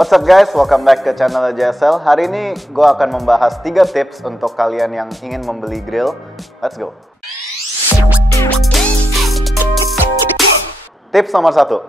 What's up guys, welcome back ke channel JSL. Hari ini gue akan membahas 3 tips untuk kalian yang ingin membeli grill. Let's go. Tips nomor satu,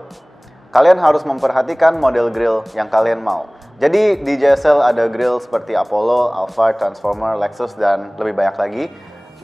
kalian harus memperhatikan model grill yang kalian mau. Jadi di JSL ada grill seperti Apollo, Alphard, Transformer, Lexus, dan lebih banyak lagi.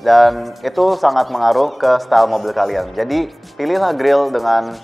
Dan itu sangat mengaruh ke style mobil kalian. Jadi pilihlah grill dengan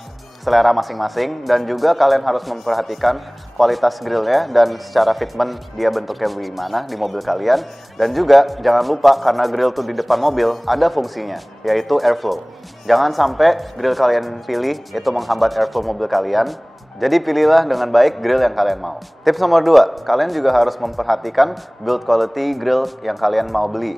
selera masing-masing dan juga kalian harus memperhatikan kualitas grillnya dan secara fitment dia bentuknya bagaimana di mobil kalian. Dan juga jangan lupa karena grill tuh di depan mobil ada fungsinya yaitu airflow. Jangan sampai grill kalian pilih itu menghambat airflow mobil kalian. Jadi pilihlah dengan baik grill yang kalian mau. Tips nomor dua kalian juga harus memperhatikan build quality grill yang kalian mau beli.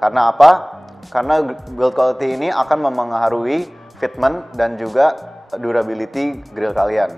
Karena apa? karena build quality ini akan memengaruhi fitment dan juga durability grill kalian.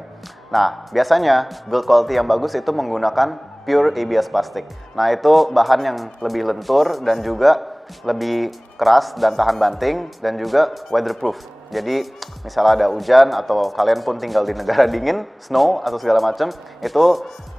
Nah, biasanya build quality yang bagus itu menggunakan pure ABS plastik. Nah, itu bahan yang lebih lentur dan juga lebih keras dan tahan banting dan juga weatherproof. Jadi, misalnya ada hujan atau kalian pun tinggal di negara dingin, snow atau segala macam, itu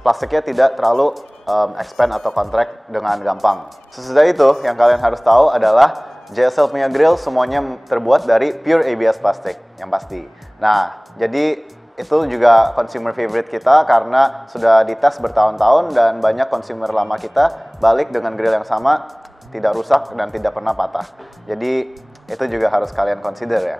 plastiknya tidak terlalu um, expand atau contract dengan gampang. Sesudah itu, yang kalian harus tahu adalah JSL punya grill semuanya terbuat dari pure ABS plastik yang pasti. Nah, jadi itu juga consumer favorite kita karena sudah dites bertahun-tahun dan banyak consumer lama kita balik dengan grill yang sama tidak rusak dan tidak pernah patah. Jadi itu juga harus kalian consider ya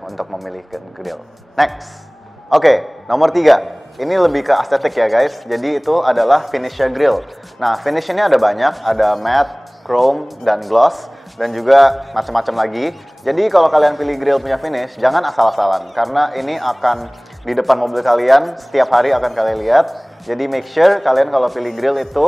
untuk memilih grill. Next. Oke, okay, nomor tiga. Ini lebih ke estetik ya guys. Jadi itu adalah finishnya grill. Nah, finish ini ada banyak, ada matte, chrome, dan gloss dan juga macam-macam lagi. Jadi kalau kalian pilih grill punya finish, jangan asal-asalan karena ini akan di depan mobil kalian setiap hari akan kalian lihat. Jadi make sure kalian kalau pilih grill itu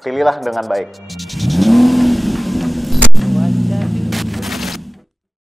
pilihlah dengan baik.